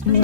Стрибай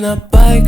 на байк,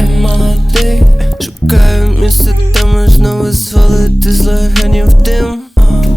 ей молодий. Шукаю місце, де можна визволити з легенів дим.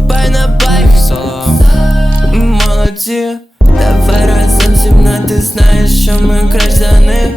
Бай на байк, соло Молоді, давай разом зі мною, ти знаєш, що ми граждани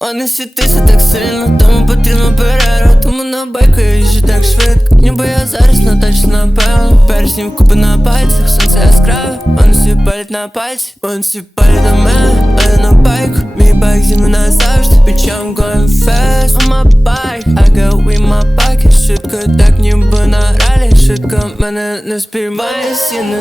Вони світися так сильно, тому потрібно перерва Тому на байку я їжджу так швидко. Ніби я зараз на тачці напевно. Перснів купи на пальцях, сонце яскраве. Вони всі палять на пальці, вони всі палять на мене. А на байку, мій байк зі мною назавжди. Bitch, I'm going fast. On my bike I got with my pocket. Швидко так ніби на ралі. Швидко мене не спіймає. Всі не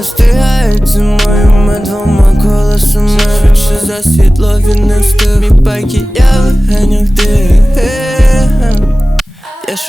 встигають зі моїми двома колесами. Швидше за світло він не встиг. Мій байк і я в легенях дим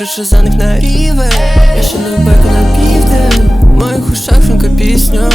Krzyczy zanych na riwę Ja się na beku napiwdę W moich uszach szunka piśnia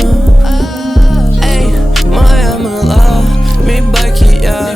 Ej, moja mala Mi bajki ja.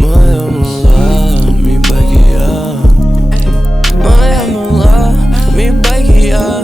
Moja mala Mi bajki ja. Moja mala Mi bajki ja.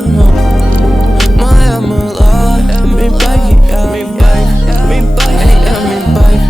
Moja mala Mi bajki ja. Mi bajk, mi bajk, mi bajk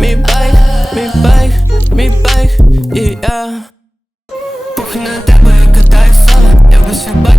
Mi bajk, mi bajk, mi bajk, на трасі, що мені я без моїх